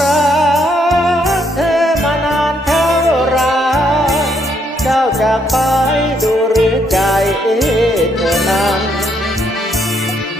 รักเธอมานานเท่าไรเจ้าจะไปดูหรือใจเธอนั้น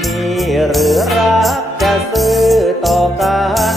มีหรือรักจะซื้อต่อกัน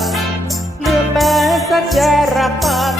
หรือแม้สัญญารักมัน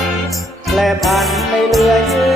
แปลพันไม่เหลือเยื่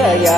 อใย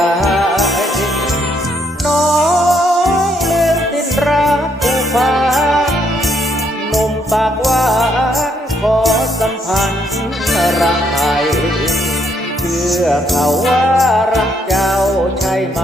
พันรักใหม่เชื่อเขาว่ารักเจ้าใช่ไหม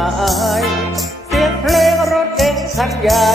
เสียงเพลงรถเก๋งคันใหญ่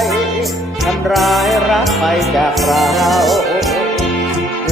ทำร้ายรักไปจากเรา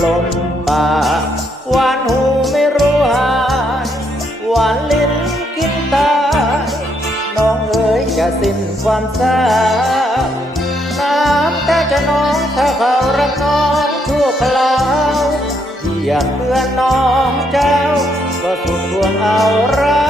ลมปากหวานหูไม่รู้หายหวานลิ้นกินตายน้องเอ๋ยจะสิ้นความเศร้าากเพื่อนน้องเจ้า ก็สุดทวงเอารั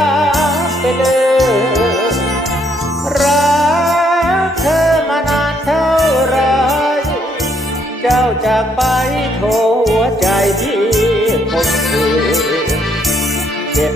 กไปเลยรักเธอมานานเท่าไรเจ้าจากไปโทหัวใจที่คนคืนเจ็บ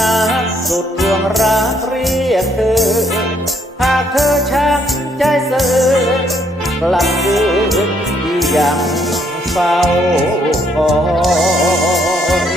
นักสุดดวงรักเรียกเธอ หากเธอชักใจเสื่อกลับคืนที่ยัง เฝ้าคอย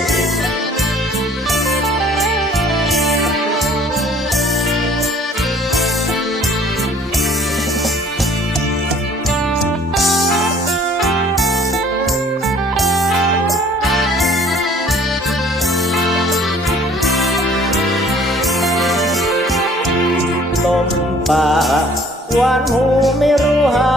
ลมปากหวานหูไม่รู้หา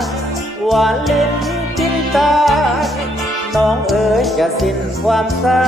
ยหวานเลิ้ น้องเอ๋ยจะสิ้นความเศร้า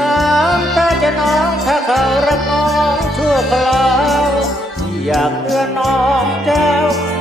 น้ำตาจะน้องถ้าเขารักน้องชั่วคราวที่อยากเพื่อนน้องเจ้า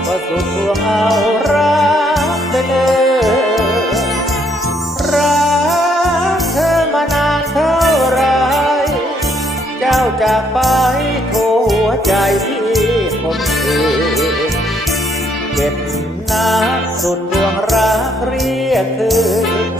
ก็สุดทวงเอารักไปเลยรักเธอมานานเท่าไร เจ้าจากไปโทหัวใจที่ผมคืนเก็บน้ำสุดดวงรักเรี ยกคืน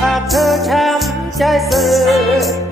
หากเธอช้ำใจสื่อ